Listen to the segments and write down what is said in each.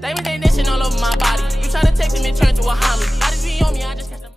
They me they nation all over my body. You try to text him and turn to a homie. I just be on me, I just catch them.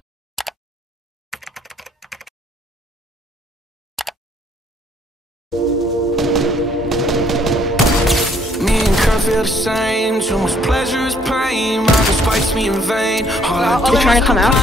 Me and Kurt feel the same. Too much pleasure is pain. My girl spites me in vain. All I do they're trying to come out.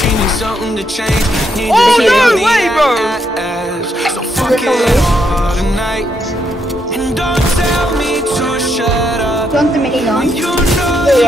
She needs something to change. Need Oh, to no way, bro. ass. So fuck it all tonight. And don't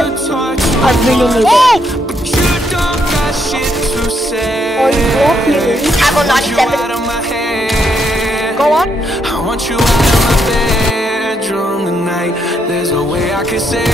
Oh! But you don't got shit to say. Oh, you walk me. I'm on want you 97. out of my head. Go on. I want you out of my bedroom tonight. There's no way I can save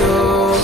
you.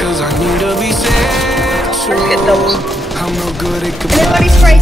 Cause I need to be saved. Let's get those. I'm no good at goodbye. Everybody spray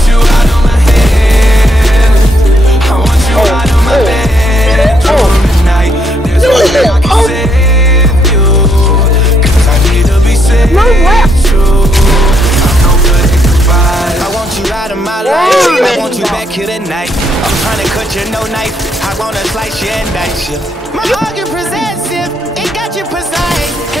I want you back here tonight. I'm trying to cut you no knife. I wanna slice you and dice you. My get possessive. It got you precise.